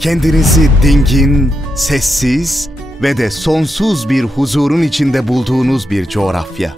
Kendinizi dingin, sessiz ve de sonsuz bir huzurun içinde bulduğunuz bir coğrafya.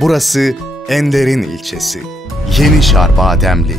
Burası Ender'in ilçesi. Yeni Şarbademli.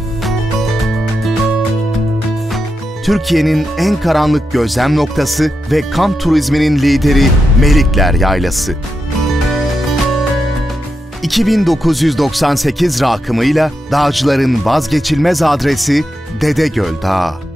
Türkiye'nin en karanlık gözlem noktası ve kamp turizminin lideri Melikler Yaylası. 2998 rakımıyla dağcıların vazgeçilmez adresi Dedegöl Dağı.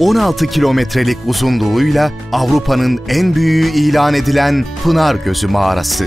16 kilometrelik uzunluğuyla Avrupa'nın en büyüğü ilan edilen Pınar Gözü Mağarası.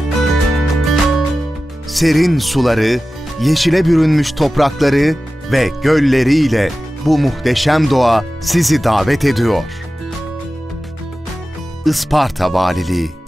Serin suları, yeşile bürünmüş toprakları ve gölleriyle bu muhteşem doğa sizi davet ediyor. Isparta Valiliği